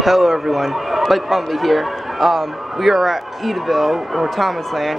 Hello everyone, Mike Bumby here. Um, we are at Edaville, or Thomasland,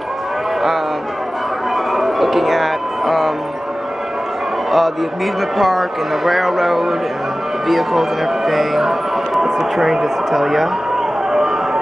um, looking at um, uh, the amusement park and the railroad and the vehicles and everything. It's a train just to tell ya.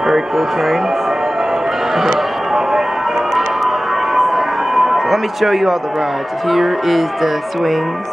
Very cool train. so let me show you all the rides. Here is the swings.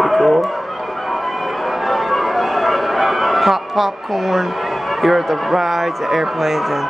Pretty cool. Popcorn. Here are the rides, the airplanes, and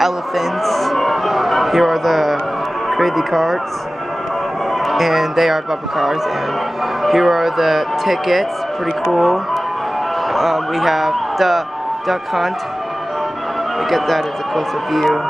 elephants. Here are the crazy carts, and they are bumper cars. And here are the tickets. Pretty cool. Um, we have the duck hunt. We get that as a closer view.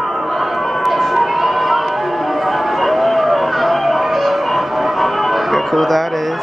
How cool that is.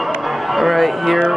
Right here.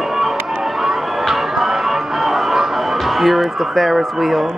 Here is the Ferris wheel.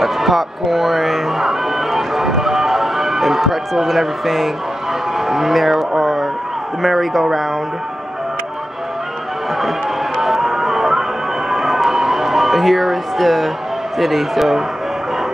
That's popcorn and pretzels and everything. And there are the merry-go-round. and here is the city. So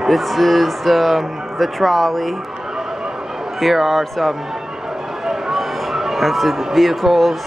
this is um, the trolley. Here are some the vehicles.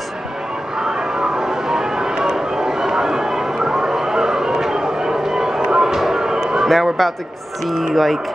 Now we're about to see like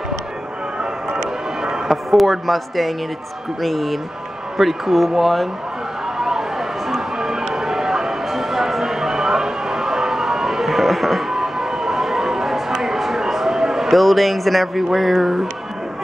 a Ford Mustang and it's green. Pretty cool one. Buildings and everywhere.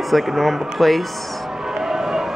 It's like a normal place.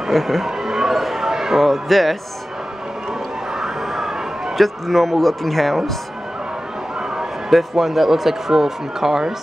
well, this, just the normal looking house. This one that looks like full from cars.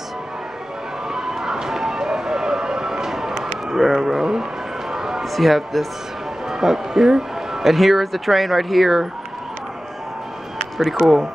Railroad. So you have this up here. And here is the train right here. Pretty cool.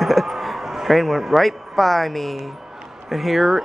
train went right by me. And here,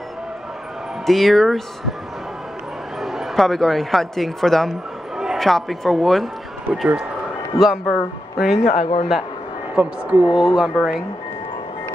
deers probably going hunting for them, chopping for wood, which is lumbering. I learned that from school, lumbering,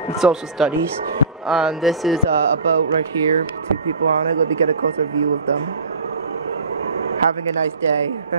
and social studies. Um, this is uh, a boat right here, two people on it. Let me get a closer view of them. Having a nice day.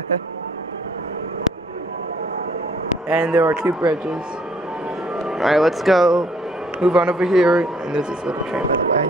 and there are two bridges. Alright, let's go. Move on over here. And there's this little train, by the way.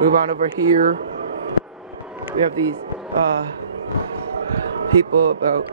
Move on over here. We have these uh, people about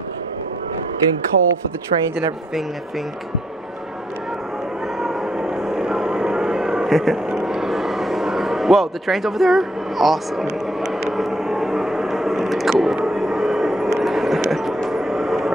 getting coal for the trains and everything, I think. Whoa, the train's over there? Awesome. Cool.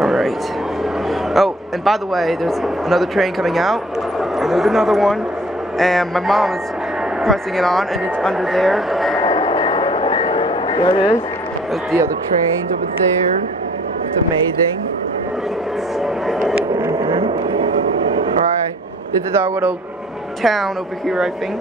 Alright. Oh, and by the way, there's another train coming out, and there's another one, and my mom is pressing it on, and it's under there. There it is. There's the other trains over there. It's amazing. Mm -hmm. Alright, this is our little town over here, I think.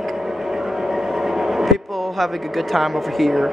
People having a good time over here.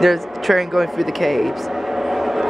There's a train going through the caves.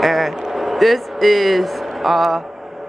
And this is, uh,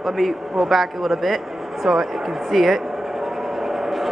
let me roll back a little bit so I can see it.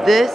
This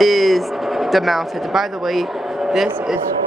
is the mountain. By the way, this is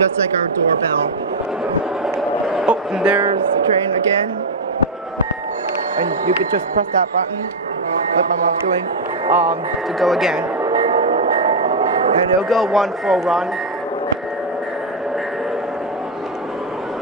just like our doorbell. Oh, and there's the train again. And you could just press that button, like my mom's doing, um, to go again. And it'll go one full run.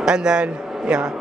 And then, yeah.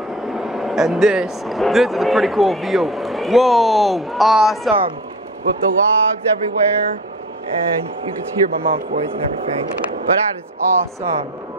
And this, this is a pretty cool view. Whoa, awesome. With the logs everywhere. And you can hear my mom's voice and everything. But that is awesome.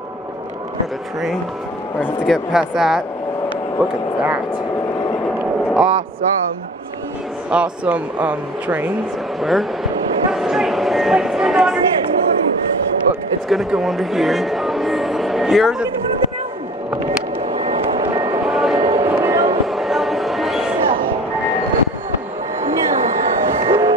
Another train. I have to get past that. Look at that. Awesome. Awesome um, trains. Where? Look, it's gonna go under here. Here's a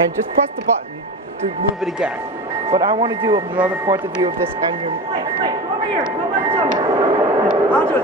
and just press the button to move it again. But I want to do another point of view of this and your. Wait, wait, come over here. Come back to me. I'll do it.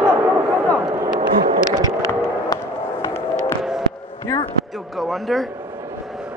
Go, go, go, go. Here, it'll go under,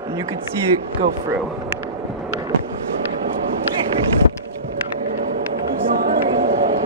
and you can see it go through.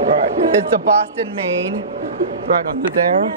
Right, it's the Boston, Maine, right under there.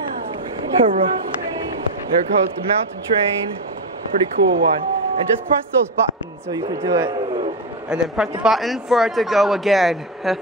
Hurrah. There goes the mountain train, pretty cool one. And just press those buttons so you can do it. And then press the button for it to go again.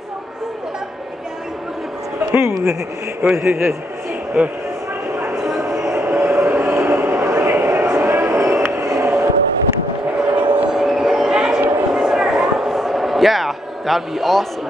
Yeah, that'd be awesome.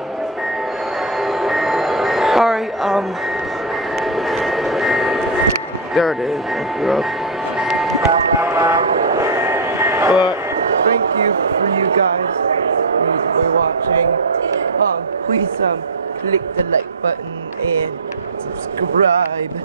Alright, um. There it is. Um, please um click the like button and subscribe.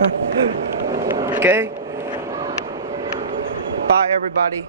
okay? Bye everybody.